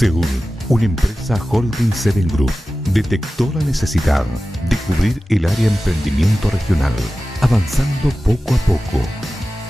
Seúl, una empresa Holding Seven Group, detectó la necesidad de cubrir el área emprendimiento regional, avanzando poco a poco,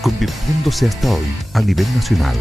convirtiéndose hasta hoy a nivel nacional,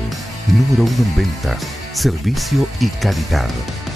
número uno en ventas, servicio y calidad,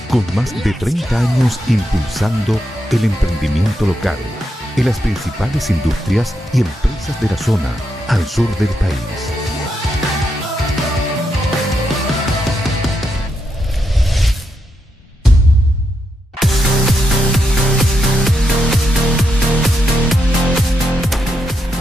con más de 30 años impulsando el emprendimiento local en las principales industrias y empresas de la zona al sur del país.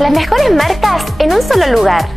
Las mejores marcas en un solo lugar.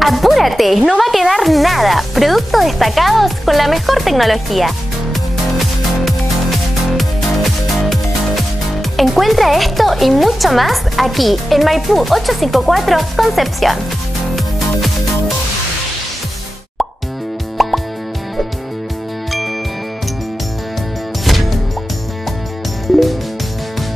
Apúrate, no va a quedar nada. Productos destacados con la mejor tecnología. Encuentra esto y mucho más aquí en Maipú 854 Concepción.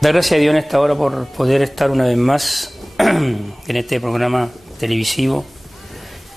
Dar gracias a Dios en esta hora por poder estar una vez más en este programa televisivo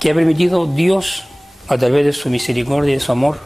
que ha permitido Dios, a través de su misericordia y de su amor,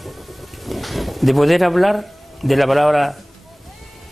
de poder hablar de la palabra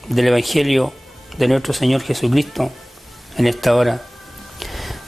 del Evangelio de nuestro Señor Jesucristo en esta hora,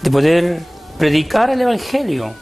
de poder predicar el Evangelio,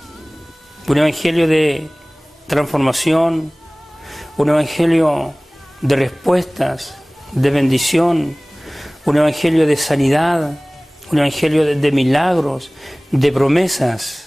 un Evangelio de transformación, un Evangelio de respuestas, de bendición, un evangelio de sanidad, un evangelio de, milagros, de promesas.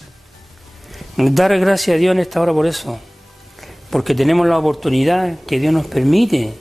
Dar gracias a Dios en esta hora por eso, porque tenemos la oportunidad que Dios nos permite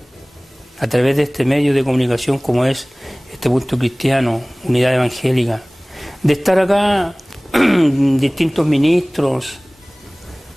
a través de este medio de comunicación como es este punto cristiano, unidad evangélica, de estar acá distintos ministros,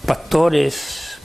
pastores,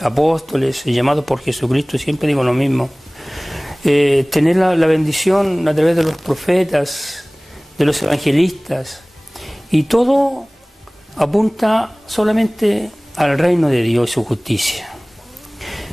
apóstoles, llamados por Jesucristo, siempre digo lo mismo, eh, tener la, bendición a través de los profetas, de los evangelistas, y todo apunta solamente al reino de Dios y su justicia.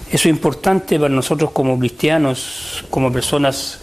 Eso es importante para nosotros como cristianos, como personas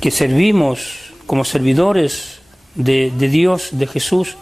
que servimos, como servidores de, de Dios, de Jesús,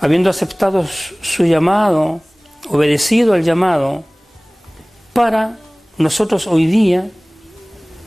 habiendo aceptado su llamado, obedecido al llamado, para nosotros hoy día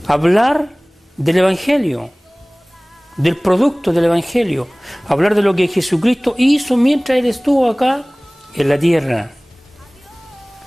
hablar del Evangelio, del producto del Evangelio, hablar de lo que Jesucristo hizo mientras Él estuvo acá en la tierra.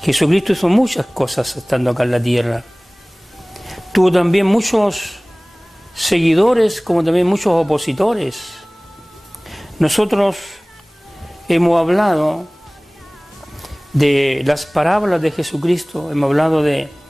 Jesucristo hizo muchas cosas estando acá en la tierra. Tuvo también muchos seguidores como también muchos opositores. Nosotros hemos hablado de las parábolas de Jesucristo, hemos hablado de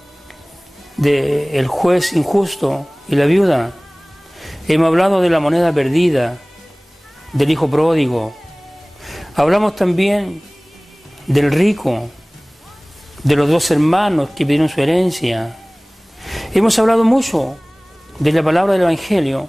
del el juez injusto y la viuda. Hemos hablado de la moneda perdida, del hijo pródigo. Hablamos también del rico, de los dos hermanos que pidieron su herencia. Hemos hablado mucho de la palabra del Evangelio,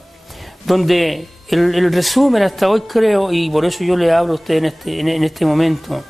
donde el, resumen hasta hoy creo, y por eso yo le hablo a usted en este, en este momento,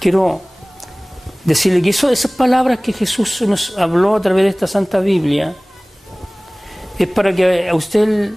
quiero decirle que esas palabras que Jesús nos habló a través de esta Santa Biblia es para que usted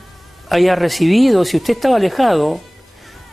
haya recibido, si usted estaba alejado,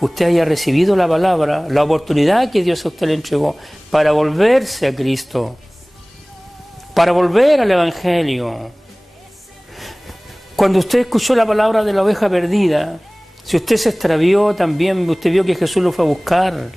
usted haya recibido la palabra, la oportunidad que Dios a usted le entregó para volverse a Cristo, para volver al Evangelio. Cuando usted escuchó la palabra de la oveja perdida, si usted se extravió también, usted vio que Jesús lo fue a buscar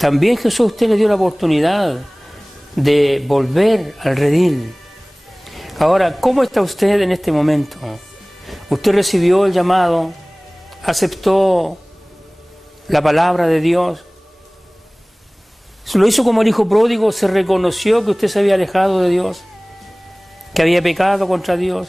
también Jesús usted le dio la oportunidad de volver al redil. Ahora, ¿cómo está usted en este momento? Usted recibió el llamado, aceptó la palabra de Dios. Lo hizo como el hijo pródigo, se reconoció que usted se había alejado de Dios, que había pecado contra Dios,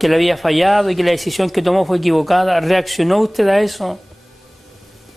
que le había fallado y que la decisión que tomó fue equivocada. ¿Reaccionó usted a eso?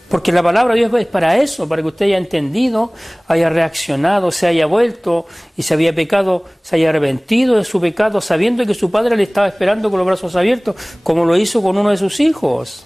Porque la palabra de Dios es para eso, para que usted haya entendido, haya reaccionado, se haya vuelto y se había pecado, se haya arrepentido de su pecado, sabiendo que su padre le estaba esperando con los brazos abiertos, como lo hizo con uno de sus hijos.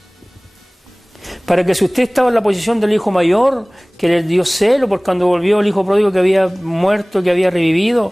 Para que si usted estaba en la posición del hijo mayor, que le dio celo por cuando volvió el hijo pródigo que había muerto, que había revivido,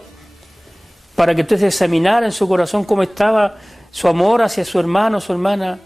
para que usted examinara en su corazón cómo estaba su amor hacia su hermano, su hermana,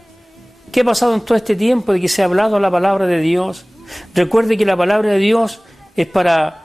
¿Qué ha pasado en todo este tiempo de que se ha hablado la palabra de Dios? Recuerde que la palabra de Dios es para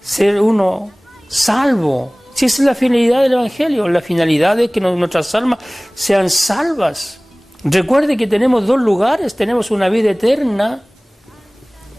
ser uno salvo. Si esa es la finalidad del Evangelio, la finalidad es que nuestras almas sean salvas. Recuerde que tenemos dos lugares, tenemos una vida eterna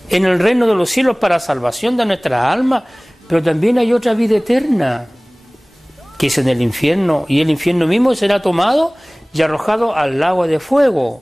en el reino de los cielos para salvación de nuestra alma, pero también hay otra vida eterna, que es en el infierno, y el infierno mismo será tomado y arrojado al lago de fuego,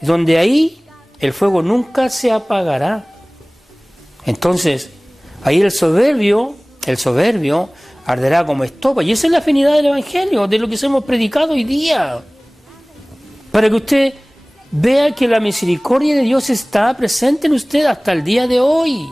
donde ahí el fuego nunca se apagará. Entonces, ahí el soberbio, el soberbio arderá como estopa. Y esa es la afinidad del Evangelio, de lo que hemos predicado hoy día. Para que usted vea que la misericordia de Dios está presente en usted hasta el día de hoy.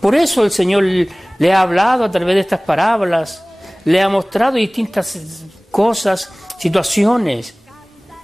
Por eso el Señor le ha hablado a través de estas parábolas, le ha mostrado distintas cosas situaciones.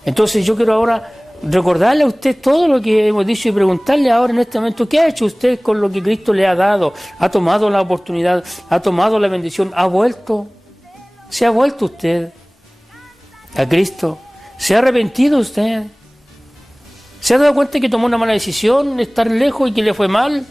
Entonces yo quiero ahora recordarle a usted todo lo que hemos dicho y preguntarle ahora en este momento, ¿qué ha hecho usted con lo que Cristo le ha dado? ¿Ha tomado la oportunidad? ¿Ha tomado la bendición? ¿Ha vuelto? ¿Se ha vuelto usted a Cristo? ¿Se ha arrepentido usted? ¿Se ha dado cuenta que tomó una mala decisión, estar lejos y que le fue mal?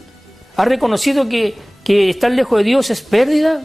¿Ha reconocido que, que estar lejos de Dios es pérdida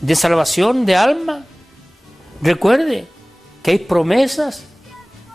de salvación, de alma? Recuerde, que hay promesas,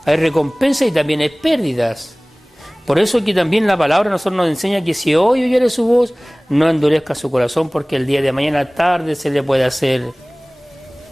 hay recompensas y también hay pérdidas. Por eso que también la palabra nosotros nos enseña que si hoy oyere su voz, no endurezca su corazón porque el día de mañana tarde se le puede hacer.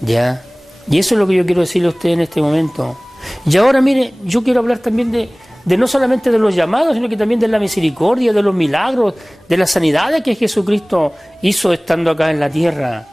¿Ya? Y eso es lo que yo quiero decirle a usted en este momento. Y ahora mire, yo quiero hablar también de, de no solamente de los llamados, sino que también de la misericordia, de los milagros, de la sanidad que Jesucristo hizo estando acá en la tierra.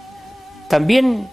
También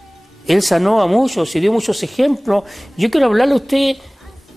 él sanó a muchos y dio muchos ejemplos. Yo quiero hablarle a usted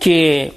que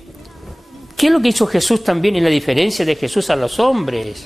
qué es lo que hizo Jesús también y la diferencia de Jesús a los hombres.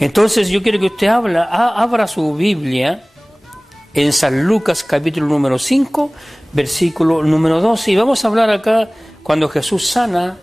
Entonces yo quiero que usted habla, abra su Biblia en San Lucas capítulo número 5, versículo número 12. Y vamos a hablar acá cuando Jesús sana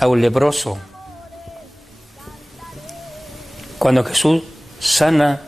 a un leproso. Cuando Jesús sana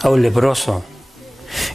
a un leproso.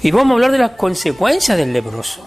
Y vamos a hablar de las consecuencias del leproso.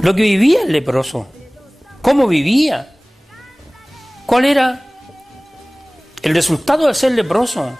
Lo que vivía el leproso. Cómo vivía. ¿Cuál era el resultado de ser leproso?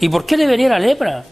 ¿Y por qué le venía la lepra?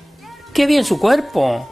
¿Qué había en su cuerpo?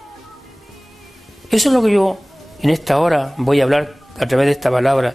Eso es lo que yo en esta hora voy a hablar a través de esta palabra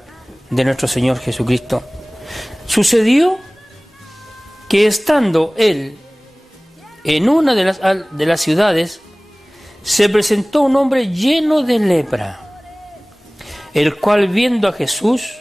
de nuestro Señor Jesucristo. Sucedió que estando él en una de las, de las ciudades se presentó un hombre lleno de lepra, el cual viendo a Jesús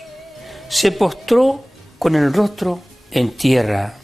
se postró con el rostro en tierra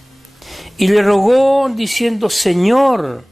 y le rogó diciendo, Señor,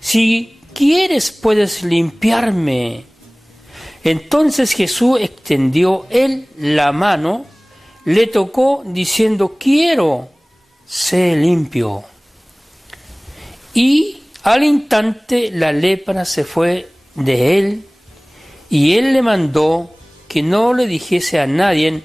si quieres puedes limpiarme. Entonces Jesús extendió él la mano, le tocó diciendo, quiero, sé limpio. Y al instante la lepra se fue de él y él le mandó que no le dijese a nadie,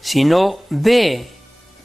sino ve,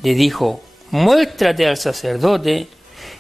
le dijo, muéstrate al sacerdote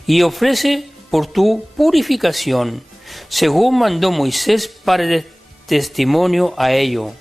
y ofrece por tu purificación, según mandó Moisés para el testimonio a ello.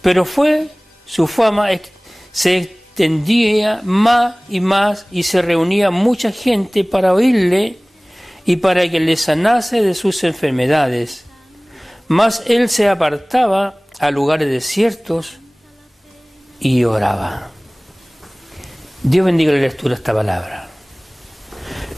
Pero fue su fama se tendía más y más y se reunía mucha gente para oírle y para que le sanase de sus enfermedades. Mas él se apartaba a lugares desiertos y oraba. Dios bendiga la lectura de esta palabra.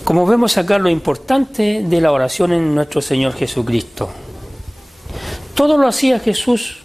Como vemos acá lo importante de la oración en nuestro Señor Jesucristo. Todo lo hacía Jesús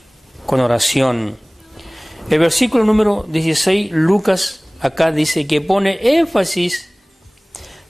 con oración el versículo número 16, Lucas, acá dice que pone énfasis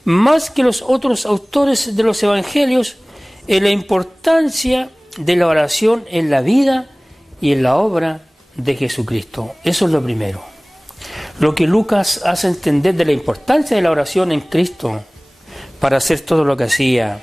más que los otros autores de los evangelios en la importancia de la oración en la vida y en la obra de Jesucristo. Eso es lo primero. Lo que Lucas hace entender de la importancia de la oración en Cristo para hacer todo lo que hacía.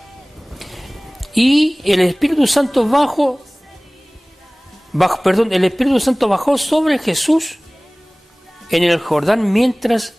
Y el Espíritu Santo bajo, perdón, el Espíritu Santo bajó sobre Jesús en el Jordán mientras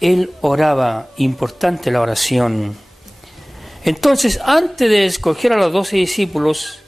él oraba. Importante la oración. Entonces, antes de escoger a los doce discípulos,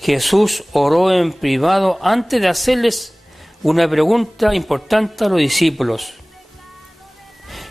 Jesús oró en privado antes de hacerles una pregunta importante a los discípulos.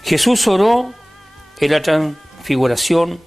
Jesús oró en la transfiguración.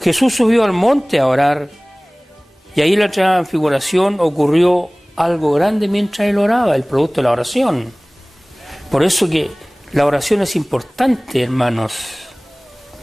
Jesús subió al monte a orar. Y ahí la transfiguración ocurrió algo grande mientras él oraba, el producto de la oración. Por eso que la oración es importante, hermanos,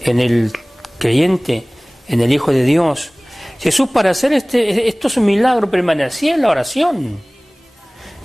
en el creyente, en el Hijo de Dios. Jesús para hacer este, estos milagros permanecía en la oración.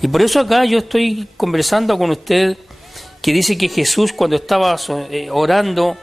Y por eso acá yo estoy conversando con usted que dice que Jesús cuando estaba eh, orando,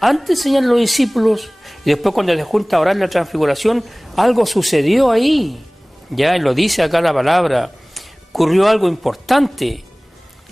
antes enseñar a los discípulos y después cuando se junta a orar la transfiguración, algo sucedió ahí. Ya lo dice acá la palabra. Ocurrió algo importante.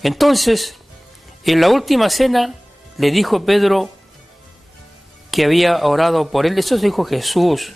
Entonces, en la última cena le dijo Pedro que había orado por él. Eso dijo Jesús,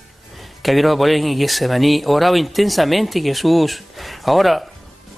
que había orado por él en Getsemaní. Oraba intensamente Jesús. Ahora,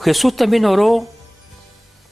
Jesús también oró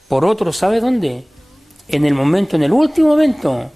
por otro, ¿sabe dónde? En el momento, en el último momento,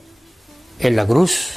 en la cruz.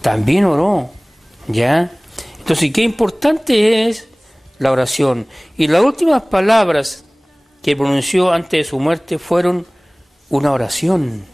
También oró, ¿ya? Entonces, qué importante es la oración. Y las últimas palabras que pronunció antes de su muerte fueron una oración.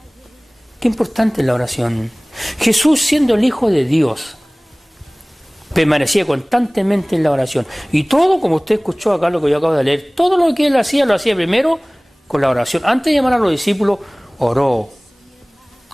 Qué importante es la oración. Jesús, siendo el Hijo de Dios, permanecía constantemente en la oración. Y todo, como usted escuchó acá lo que yo acabo de leer, todo lo que él hacía lo hacía primero con la oración. Antes de llamar a los discípulos, oró.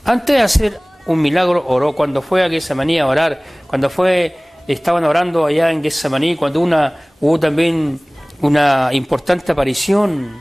Antes de hacer un milagro, oró. Cuando fue a Getsemaní a orar, cuando fue, estaban orando allá en Getsemaní, cuando una, hubo también una importante aparición.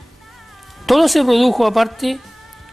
Todo se produjo aparte.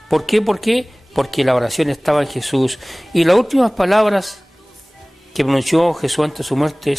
¿Por qué? ¿Por qué? Porque la oración estaba en Jesús. Y las últimas palabras que pronunció Jesús ante su muerte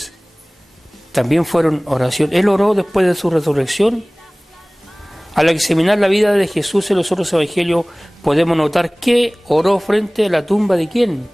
también fueron oración. Él oró después de su resurrección. Al examinar la vida de Jesús en los otros evangelios podemos notar que oró frente a la tumba de quién?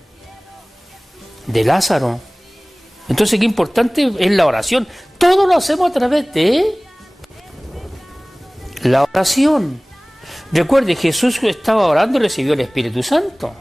De Lázaro. Entonces qué importante es la oración. Todo lo hacemos a través de la oración. Recuerde, Jesús estaba orando y recibió el Espíritu Santo.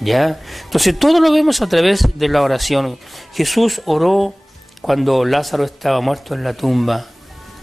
¿Ya? Entonces todo lo vemos a través de la oración. Jesús oró cuando Lázaro estaba muerto en la tumba.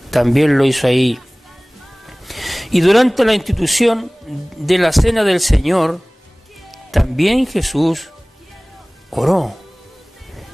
También lo hizo ahí. Y durante la institución de la cena del Señor, también Jesús oró.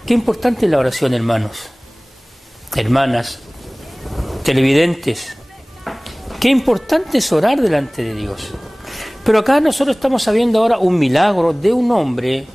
Qué importante es la oración, hermanos, hermanas, televidentes. Qué importante es orar delante de Dios. Pero acá nosotros estamos sabiendo ahora un milagro de un hombre,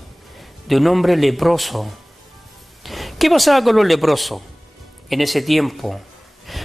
de un hombre leproso. ¿Qué pasaba con los leprosos en ese tiempo?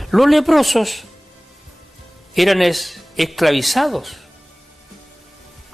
Los leprosos eran esclavizados,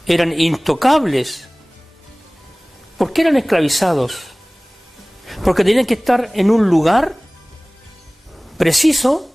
eran intocables. ¿Por qué eran esclavizados? Porque tenían que estar en un lugar preciso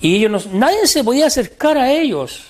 y ellos nadie se podía acercar a ellos.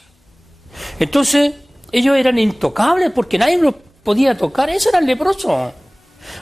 Entonces, ellos eran intocables porque nadie los podía tocar. Eso era el leproso.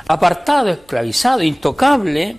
Apartado, esclavizado, intocable.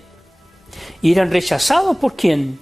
Y eran rechazados por quién?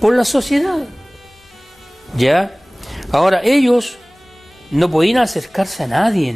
Por la sociedad. ¿Ya? Ahora, ellos no podían acercarse a nadie.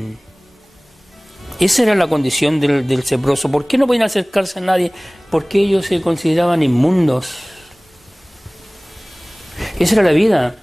Esa era la condición del, del leproso. ¿Por qué no podían acercarse a nadie? Porque ellos se consideraban inmundos esa era la vida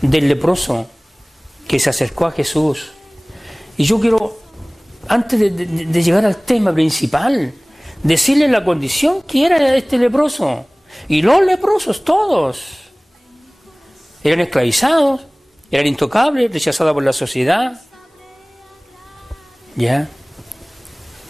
del leproso que se acercó a Jesús. Y yo quiero, antes de, llegar al tema principal, decirle la condición que era este leproso. Y los leprosos todos eran esclavizados, eran intocables, rechazados por la sociedad. ¿Ya?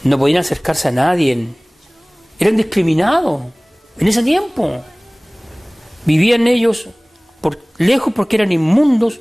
No podían acercarse a nadie. Eran discriminados en ese tiempo. Vivían ellos por, lejos porque eran inmundos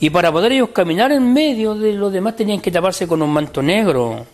y para poder ellos caminar en medio de los demás tenían que taparse con un manto negro.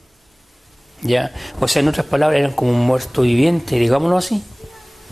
¿Ya? O sea, en otras palabras, eran como un muerto viviente, digámoslo así.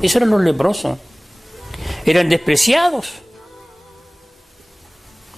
Esos eran los leprosos. eran despreciados.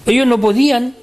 Ellos no podían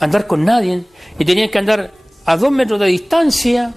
andar con nadie y tenían que andar a dos metros de distancia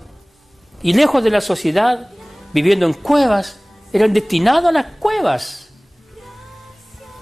y lejos de la sociedad, viviendo en cuevas, eran destinados a las cuevas.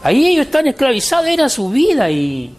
Ahí ellos están esclavizados, era su vida y...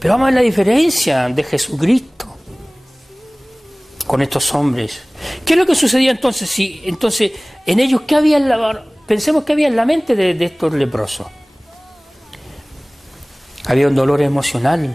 Pero vamos a ver la diferencia de Jesucristo con estos hombres. ¿Qué es lo que sucedía entonces? Si, entonces, en ellos, ¿qué había en la, pensemos que había en la mente de, de estos leprosos? Había un dolor emocional,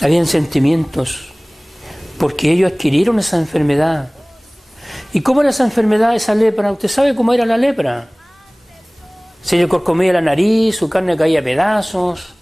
habían sentimientos, porque ellos adquirieron esa enfermedad. ¿Y cómo era esa enfermedad, esa lepra? ¿Usted sabe cómo era la lepra? Se le corcomía la nariz, su carne caía a pedazos.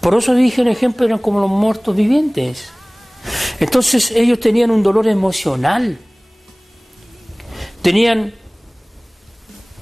Por eso dije un ejemplo, eran como los muertos vivientes. Entonces ellos tenían un dolor emocional, tenían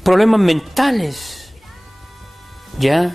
problemas mentales, ¿ya?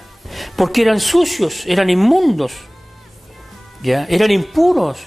Porque eran sucios, eran inmundos, ¿ya? Eran impuros,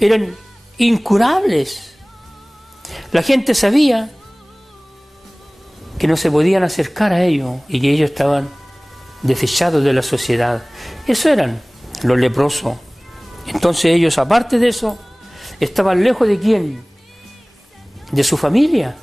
eran incurables. La gente sabía que no se podían acercar a ellos y que ellos estaban desechados de la sociedad. Eso eran los leprosos. Entonces ellos, aparte de eso, estaban lejos de quién? De su familia,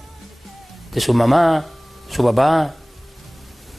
de su mamá, su papá,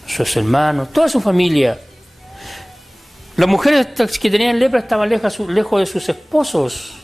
sus hermanos, toda su familia. Las mujeres que tenían lepra estaban lejos, lejos de sus esposos.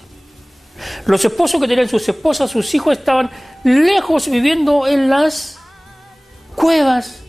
Los esposos que tenían sus esposas, sus hijos estaban lejos viviendo en las cuevas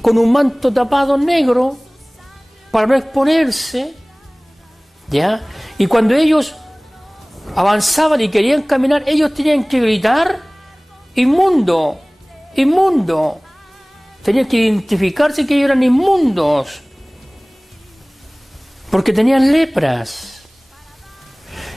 con un manto tapado negro para no exponerse. ¿Ya? Y cuando ellos avanzaban y querían caminar, ellos tenían que gritar, inmundo, inmundo. Tenían que identificarse que ellos eran inmundos, porque tenían lepras.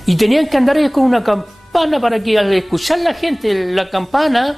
Y tenían que andar ellos con una campana para que al escuchar la gente la campana,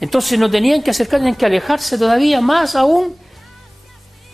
entonces no tenían que acercarse, tenían que alejarse todavía más aún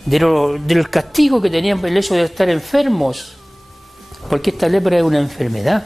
del castigo que tenían el hecho de estar enfermos, porque esta lepra es una enfermedad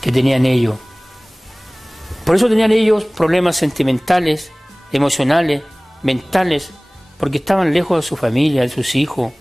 que tenían ellos. Por eso tenían ellos problemas sentimentales, emocionales, mentales, porque estaban lejos de su familia, de sus hijos,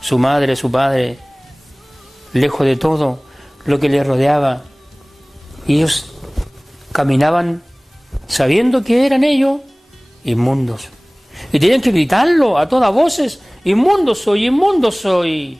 su madre, su padre, lejos de todo lo que les rodeaba. Y ellos caminaban sabiendo que eran ellos inmundos. Y tenían que gritarlo a todas voces, inmundo soy, inmundo soy.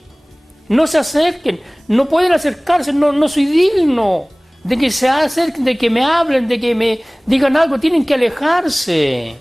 No se acerquen, no pueden acercarse, no, no soy digno de que se acerquen, de que me hablen, de que me digan algo, tienen que alejarse.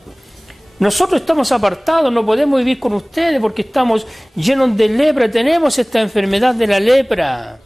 Nosotros estamos apartados, no podemos vivir con ustedes porque estamos llenos de lepra, tenemos esta enfermedad de la lepra.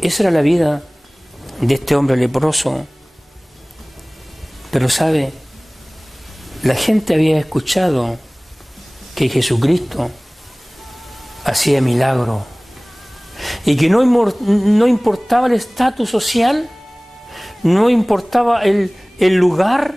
Esa era la vida de este hombre leproso. Pero sabe, la gente había escuchado que Jesucristo hacía milagro y que no, no importaba el estatus social, no importaba el, el lugar,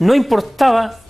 no importaba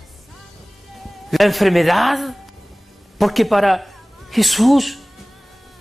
la enfermedad, porque para Jesús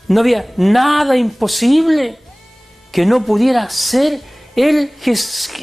no había nada imposible que no pudiera ser. Él,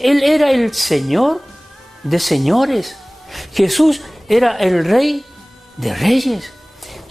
él era el Señor de señores. Jesús era el Rey de reyes.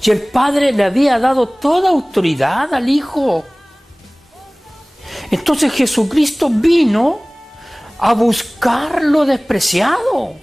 Y el Padre le había dado toda autoridad al Hijo. Entonces Jesucristo vino a buscar lo despreciado.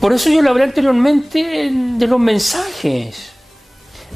Por eso yo le hablé anteriormente de los mensajes.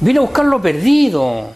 Vino a buscar lo perdido,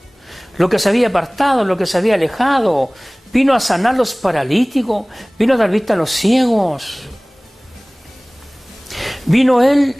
lo que se había apartado, lo que se había alejado. Vino a sanar los paralíticos, vino a dar vista a los ciegos. Vino Él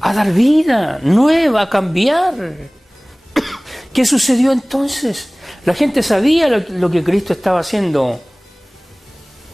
a dar vida nueva, a cambiar. ¿Qué sucedió entonces? La gente sabía lo que Cristo estaba haciendo.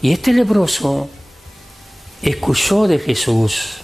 Y este leproso escuchó de Jesús.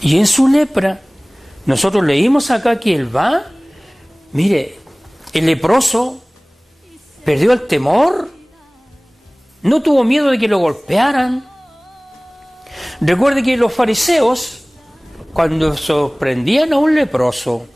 Y en su lepra, nosotros leímos acá que él va, mire, el leproso perdió el temor, no tuvo miedo de que lo golpearan. Recuerde que los fariseos, cuando sorprendían a un leproso,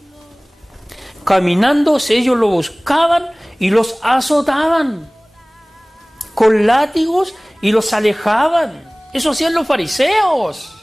caminando, ellos lo buscaban y los azotaban con látigos y los alejaban. Eso hacían los fariseos.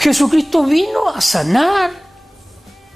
Jesucristo vino a sanar,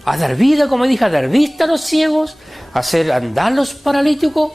a dar vida, como dije, a dar vista a los ciegos, a hacer andar los paralíticos,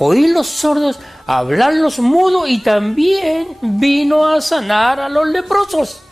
oír los sordos, hablar los mudos y también vino a sanar a los leprosos.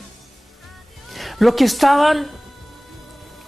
Los que estaban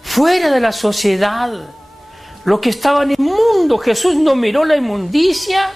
fuera de la sociedad, los que estaban inmundos. Jesús no miró la inmundicia,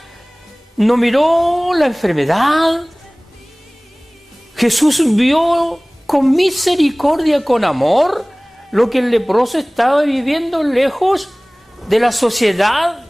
no miró la enfermedad. Jesús vio con misericordia, con amor, lo que el leproso estaba viviendo lejos de la sociedad.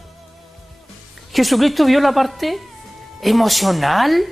Jesucristo vio la parte emocional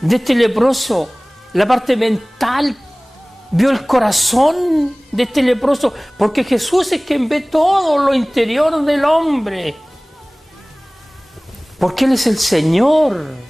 de este leproso, la parte mental, vio el corazón de este leproso, porque Jesús es quien ve todo lo interior del hombre, porque Él es el Señor.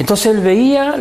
Entonces él veía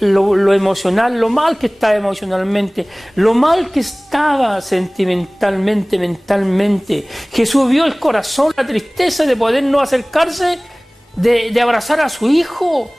lo, emocional, lo mal que estaba emocionalmente, lo mal que estaba sentimentalmente, mentalmente. Jesús vio el corazón, la tristeza de poder no acercarse de, abrazar a su hijo,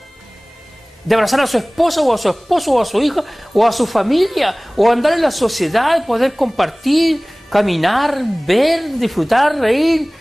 de abrazar a su esposa o a su esposo o a su hija o a su familia, o andar en la sociedad, poder compartir, caminar, ver, disfrutar, reír,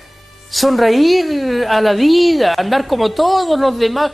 sonreír a la vida, andar como todos los demás.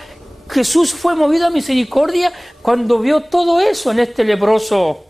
Jesús fue movido a misericordia cuando vio todo eso en este leproso.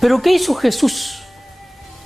Pero ¿qué hizo Jesús?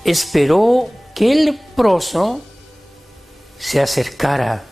Esperó que el leproso se acercara.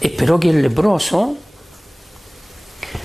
Esperó que el leproso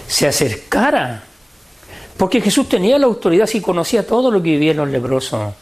se acercara. Porque Jesús tenía la autoridad y conocía todo lo que vivían los leprosos.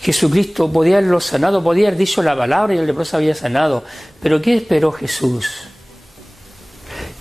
Jesucristo podía haberlo sanado, podía haber dicho la palabra y el leproso había sanado. Pero ¿qué esperó Jesús?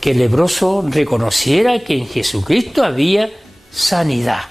Que el leproso reconociera que en Jesucristo había sanidad.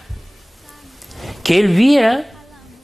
Que él viera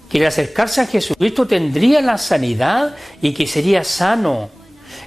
que al acercarse a Jesucristo tendría la sanidad y que sería sano.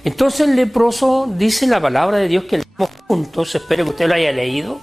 Entonces el leproso dice la palabra de Dios que leemos juntos, espero que usted lo haya leído.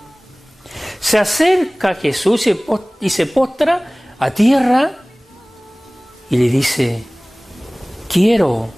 Se acerca a Jesús y se postra a tierra y le dice, quiero.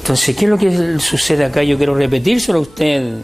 Entonces, ¿qué es lo que sucede acá? Yo quiero repetírselo a usted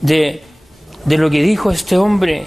de, de lo que dijo este hombre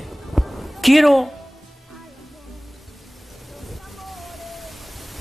quiero,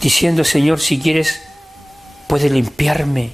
diciendo, Señor, si quieres, puedes limpiarme.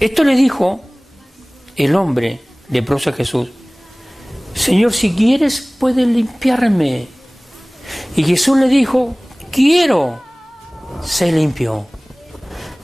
Esto le dijo el hombre leproso a Jesús. Señor, si quieres, puedes limpiarme. Y Jesús le dijo, quiero ser limpio.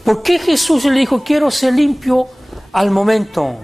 ¿Por qué Jesús le dijo, quiero ser limpio al momento?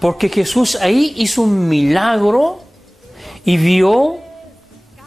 Porque Jesús ahí hizo un milagro y vio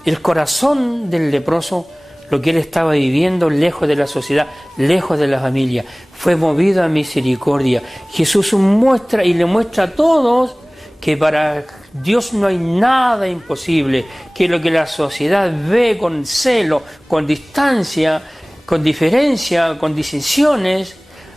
el corazón del leproso, lo que él estaba viviendo lejos de la sociedad, lejos de la familia. Fue movido a misericordia. Jesús muestra y le muestra a todos que para Dios no hay nada imposible, que lo que la sociedad ve con celo, con distancia, con diferencia, con disensiones,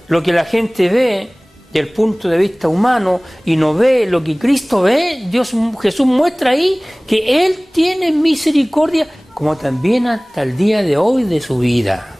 lo que la gente ve del punto de vista humano y no ve lo que Cristo ve, Dios Jesús muestra ahí que Él tiene misericordia como también hasta el día de hoy de su vida.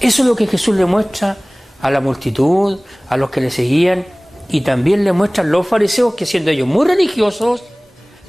Eso es lo que Jesús le muestra a la multitud, a los que le seguían y también le muestran los fariseos que siendo ellos muy religiosos,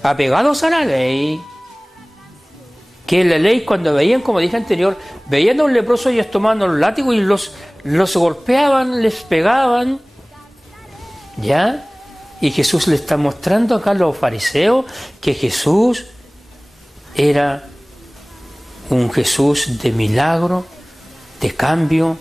apegados a la ley, que la ley cuando veían, como dije anterior, veían a un leproso ellos tomando los látigos y los los golpeaban, les pegaban, ¿ya? Y Jesús le está mostrando acá a los fariseos que Jesús era un Jesús de milagro, de cambio,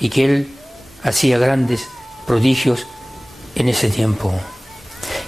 y que él hacía grandes prodigios en ese tiempo.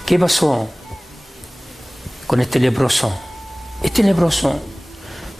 ¿Qué pasó con este leproso? Este leproso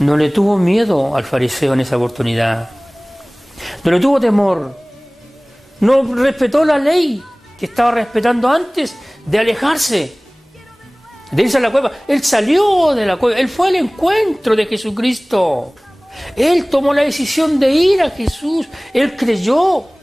no le tuvo miedo al fariseo en esa oportunidad no le tuvo temor, no respetó la ley que estaba respetando antes de alejarse, de irse a la cueva. Él salió de la cueva, él fue al encuentro de Jesucristo. Él tomó la decisión de ir a Jesús, él creyó.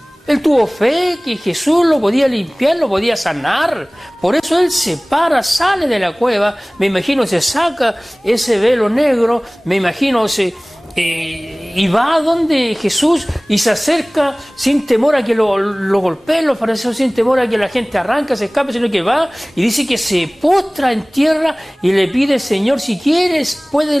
Él tuvo fe que Jesús lo podía limpiar, lo podía sanar. Por eso él se para, sale de la cueva. Me imagino se saca ese velo negro. Me imagino se eh, y va a donde Jesús y se acerca sin temor a que lo, lo golpeen los fariseos, sin temor a que la gente arranca, se escape, sino que va y dice que se postra en tierra y le pide, Señor, si quieres, puedes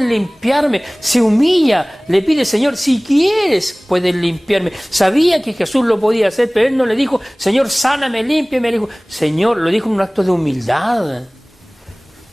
limpiarme. Se humilla, le pide, Señor, si quieres, puedes limpiarme. Sabía que Jesús lo podía hacer, pero él no le dijo, Señor, sáname, límpiame. Le dijo, Señor, lo dijo en un acto de humildad.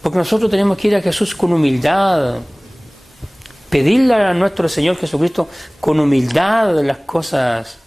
Porque nosotros tenemos que ir a Jesús con humildad pedirle a nuestro Señor Jesucristo con humildad las cosas.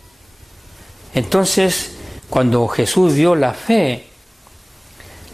Entonces, cuando Jesús vio la fe,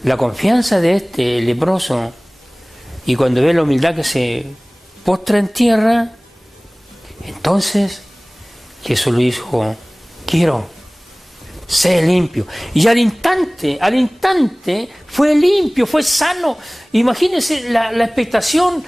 la confianza de este leproso, y cuando ve la humildad que se postra en tierra, entonces Jesús le dijo, quiero, sé limpio. Y al instante, al instante, fue limpio, fue sano. Imagínense la, la expectación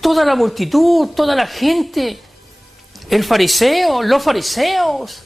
toda la multitud, toda la gente, el fariseo, los fariseos,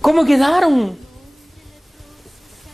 ¿cómo quedaron?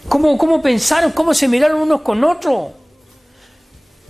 ¿Cómo, cómo pensaron? ¿Cómo se miraron unos con otros?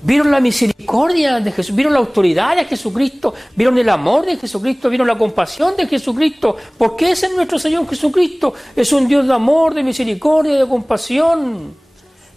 Vieron la misericordia de Jesús, vieron la autoridad de Jesucristo, vieron el amor de Jesucristo, vieron la compasión de Jesucristo, porque ese es nuestro Señor Jesucristo, es un Dios de amor, de misericordia, de compasión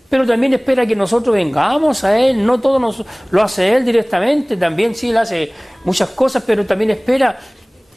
pero también espera que nosotros vengamos a Él, no todo nos, lo hace Él directamente, también sí Él hace muchas cosas, pero también espera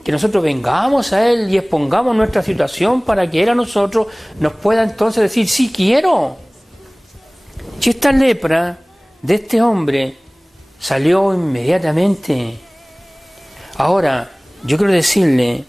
que nosotros vengamos a Él y expongamos nuestra situación para que Él a nosotros nos pueda entonces decir, sí quiero. Si esta lepra de este hombre salió inmediatamente. Ahora, yo quiero decirle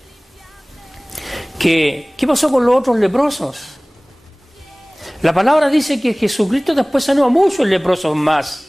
que, ¿qué pasó con los otros leprosos? La palabra dice que Jesucristo después sanó a muchos leprosos más.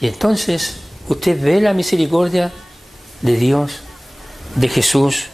Y entonces usted ve la misericordia de Dios, de Jesús.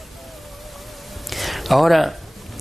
Ahora,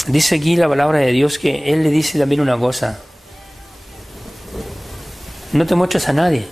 dice aquí la palabra de Dios que Él le dice también una cosa. No te muestres a nadie.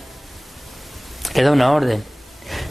Le da una orden.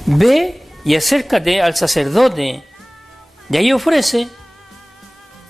Ve y acércate al sacerdote. Y ahí ofrece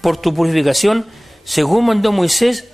por tu purificación según mandó Moisés,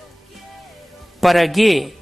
¿para qué?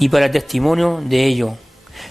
Y para testimonio de ello.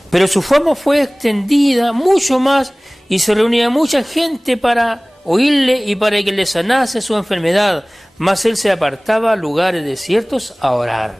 Pero su fama fue extendida mucho más y se reunía mucha gente para oírle y para que le sanase su enfermedad, mas él se apartaba a lugares desiertos a orar.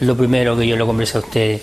Lo primero que yo lo converso a ustedes,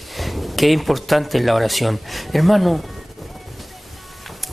qué importante es la oración. Hermano,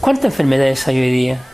¿cuántas enfermedades hay hoy día?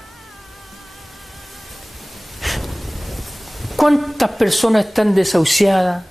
¿Cuántas personas están desahuciadas?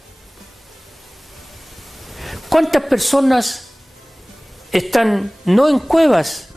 ¿Cuántas personas están no en cuevas,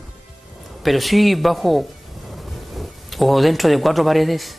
pero sí bajo o dentro de cuatro paredes?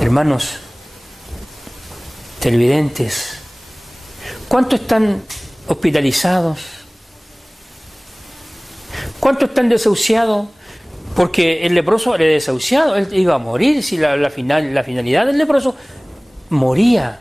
Hermanos, televidentes, ¿cuántos están hospitalizados? ¿Cuántos están desahuciados? Porque el leproso era desahuciado, él iba a morir si la, final, la finalidad del leproso moría.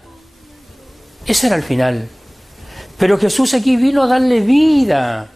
Ese era el final. Pero Jesús aquí vino a darle vida.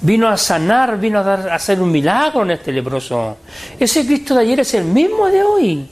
Vino a sanar, vino a, dar, a hacer un milagro en este leproso. Ese Cristo de ayer es el mismo de hoy.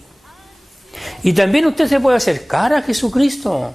Y también usted se puede acercar a Jesucristo.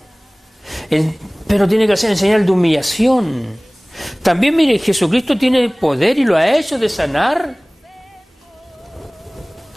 Pero tiene que hacer en señal de humillación también mire, Jesucristo tiene poder y lo ha hecho de sanar.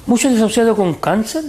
Muchos desahuciados con cáncer,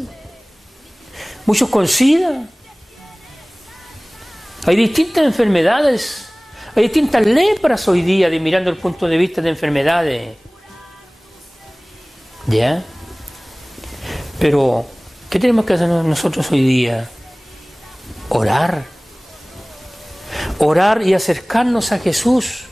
muchos con sida. Hay distintas enfermedades, hay distintas lepras hoy día, de, mirando el punto de vista de enfermedades. ¿Ya? Pero, ¿qué tenemos que hacer nosotros hoy día? Orar orar y acercarnos a Jesús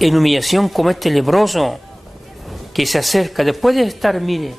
en humillación como este leproso que se acerca, después de estar, mire,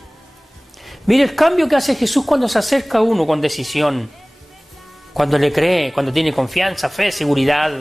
mire el cambio que hace Jesús cuando se acerca a uno con decisión, cuando le cree, cuando tiene confianza, fe, seguridad.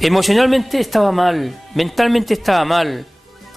Emocionalmente estaba mal, mentalmente estaba mal,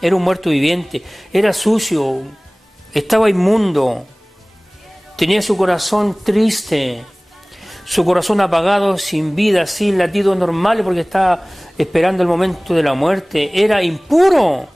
era un muerto viviente, era sucio, estaba inmundo, tenía su corazón triste, su corazón apagado, sin vida, sin latidos normales, porque estaba esperando el momento de la muerte. Era impuro.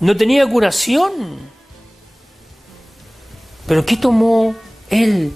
No tenía curación. Pero ¿qué tomó él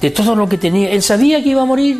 de todo lo que tenía? Él sabía que iba a morir.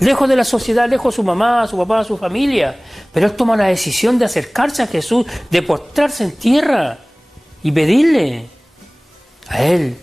Lejos de la sociedad, lejos de su mamá, su papá, su familia. Pero él toma la decisión de acercarse a Jesús, de postrarse en tierra y pedirle a él,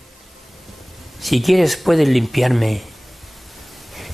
si quieres puedes limpiarme.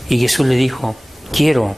Y Jesús le dijo, quiero,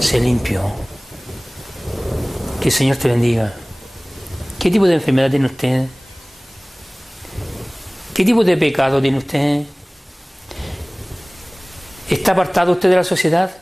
se limpio. Que el Señor te bendiga. ¿Qué tipo de enfermedad tiene usted? ¿Qué tipo de pecado tiene usted? ¿Está apartado usted de la sociedad?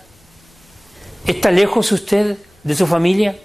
¿Está lejos usted de su familia?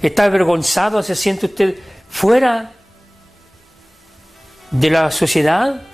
¿Está avergonzado? ¿Se siente usted fuera de la sociedad?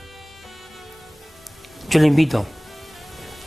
Yo le invito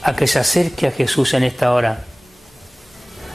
a que se acerque a Jesús en esta hora,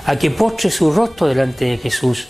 a que postre su rostro delante de Jesús.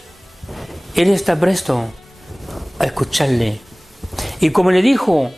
Él está presto a escucharle. Y como le dijo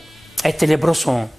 a este leproso,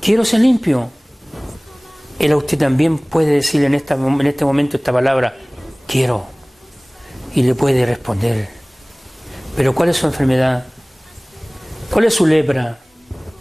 quiero ser limpio, él a usted también puede decirle en, en este momento esta palabra, quiero. Y le puede responder. Pero ¿cuál es su enfermedad? ¿Cuál es su lepra?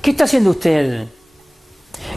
¿Qué está haciendo usted?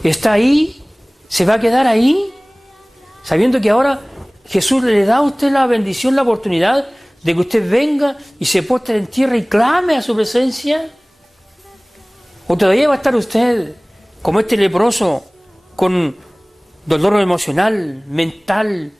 ¿Está ahí? ¿Se va a quedar ahí? Sabiendo que ahora Jesús le da a usted la bendición, la oportunidad de que usted venga y se postre en tierra y clame a su presencia. ¿O todavía va a estar usted como este leproso con dolor emocional, mental,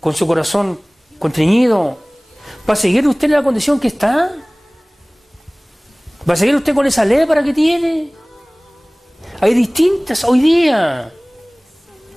con su corazón contrañido. ¿Va a seguir usted en la condición que está? ¿Va a seguir usted con esa lepra que tiene? Hay distintas hoy día.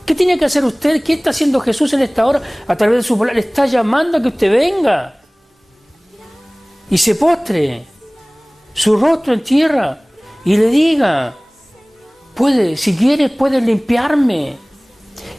¿Qué tiene que hacer usted? ¿Qué está haciendo Jesús en esta hora? A través de su palabra le está llamando a que usted venga y se postre su rostro en tierra y le diga, puede, si quieres, puedes limpiarme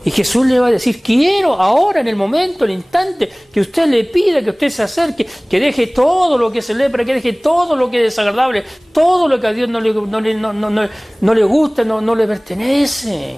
y Jesús le va a decir, quiero ahora, en el momento, en el instante, que usted le pida, que usted se acerque, que deje todo lo que se lepra, que deje todo lo que es desagradable, todo lo que a Dios no le, no le, no, le gusta, no, le pertenece.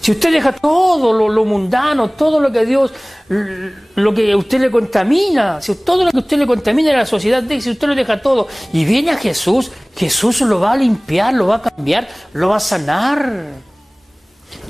Si usted deja todo lo, mundano, todo lo que a Dios, lo que usted le contamina, si todo lo que usted le contamina en la sociedad, si usted lo deja todo y viene a Jesús, Jesús lo va a limpiar, lo va a cambiar, lo va a sanar.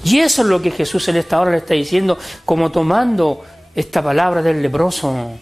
Y eso es lo que Jesús en esta hora le está diciendo, como tomando esta palabra del leproso.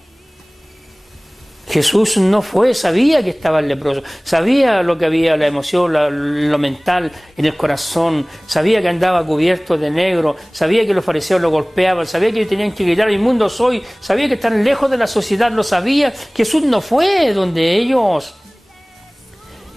Jesús no fue, sabía que estaba el leproso, sabía lo que había, la emoción, lo mental en el corazón, sabía que andaba cubierto de negro, sabía que los fariseos lo golpeaban, sabía que tenían que gritar, inmundo soy, sabía que están lejos de la sociedad, lo sabía. Jesús no fue donde ellos.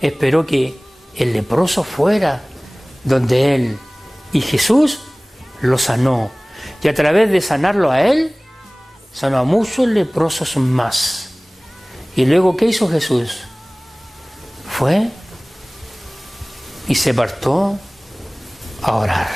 Esperó que el leproso fuera donde él y Jesús lo sanó. Y a través de sanarlo a él, sanó a muchos leprosos más. Y luego, ¿qué hizo Jesús? Fue y se partó a orar.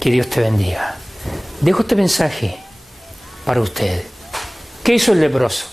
Que Dios te bendiga. Dejo este mensaje para usted. ¿Qué hizo el leproso?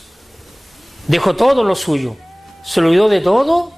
Dejó todo lo suyo, se olvidó de todo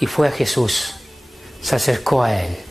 y fue a Jesús. Se acercó a él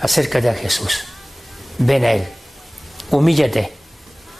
acércate a Jesús. Ven a Él. Humíllate.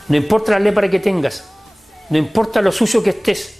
No importa la lepra que tengas. No importa lo sucio que estés.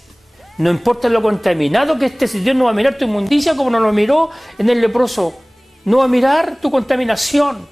No importa lo contaminado que estés. Dios no va a mirar tu inmundicia como no lo miró en el leproso. No va a mirar tu contaminación.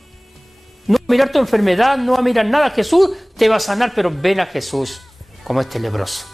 No va a mirar tu enfermedad. No va a mirar nada. Jesús te va a sanar, pero ven a Jesús como este leproso.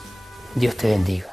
Dios te bendiga.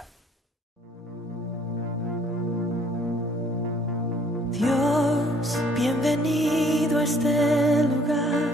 Este lugar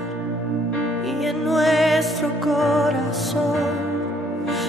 y en nuestro corazón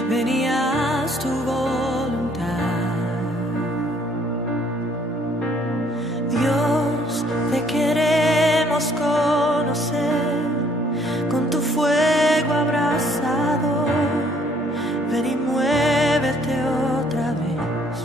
venías tu voluntad. Dios, te queremos conocer con tu fuego abrazado. Ven y muévete otra vez.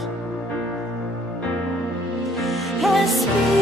Espíritu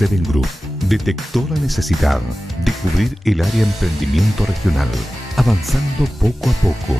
Seven Group, detectó la necesidad de cubrir el área emprendimiento regional, avanzando poco a poco,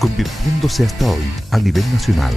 convirtiéndose hasta hoy a nivel nacional,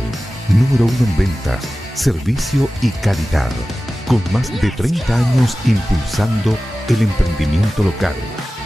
número uno en ventas, servicio y calidad, con más de 30 años impulsando el emprendimiento local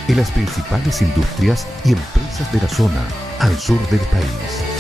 en las principales industrias y empresas de la zona al sur del país.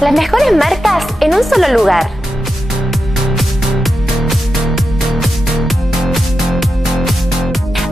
Las mejores marcas en un solo lugar.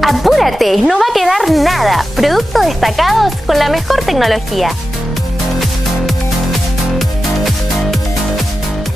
Apúrate, no va a quedar nada. Productos destacados con la mejor tecnología.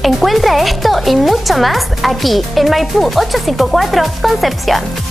Encuentra esto y mucho más aquí en Maipú 854 Concepción.